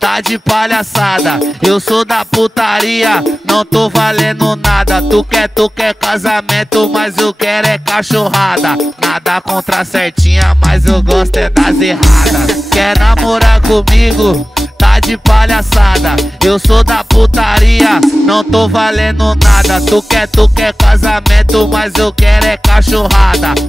Tá de palhaçada, eu sou da putaria, não tô valendo nada. Tu quer, tu quer casamento, mas eu quero é cachorrada. Nada contra certinha, mas eu gosto é das erradas. Quer namorar comigo? Tá de palhaçada, eu sou da putaria, não tô valendo nada. Tu quer, tu quer casamento, mas eu quero é cachorrada.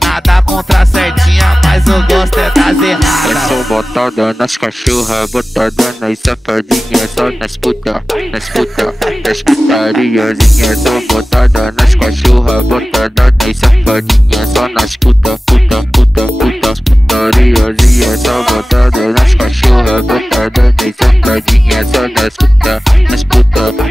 Nada contra certinha, mas eu gosto é das Eu erradas. sou botada nas cachorra, botada nas safadinhas, só nas puta, nas puta, nas putariazinhas. Sou botada nas cachorra, botada nas safadinhas, só nas puta, puta, puta, puta, putariazinhas. Sou botada nas cachorra, botada nas safadinhas, só nas puta, nas puta,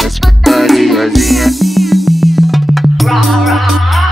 nas putariazinhas.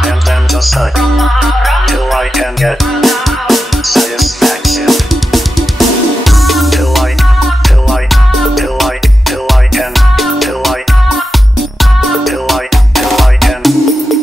and then get.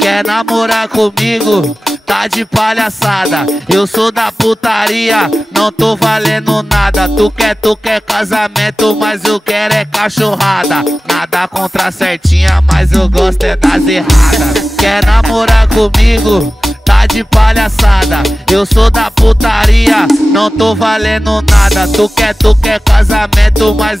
Quer namorar comigo? Tá de palhaçada, eu sou da putaria, não tô valendo nada. Tu quer, tu quer casamento, mas eu quero é cachorrada. Nada contra certinha, mas eu gosto é das erradas. Quer namorar comigo? Tá de palhaçada, eu sou da putaria, não tô valendo nada. Tu quer, tu quer casamento, mas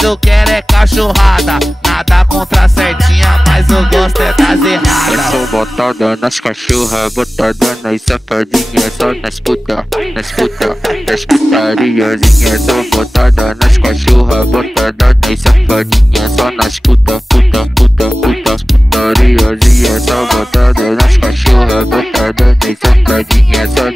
eu quero é cachorrada. Nada contra certinha, mas eu gosto é das Eu erradas. sou botada nas cachorra, botada nas safadinhas, só nas puta, nas puta, nas putariazinhas. Sou botada nas cachorra, botada nas safadinhas, só nas puta, puta, puta, puta, putariazinhas. Sou botada nas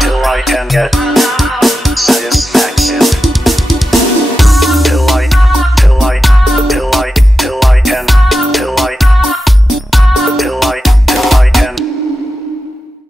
till get.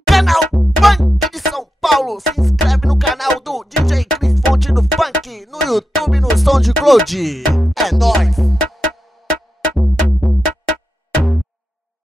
Canal Funk de São Paulo. Se inscreve no canal do DJ Cris Fonte do Funk no YouTube no Som de Cloud. É nóis.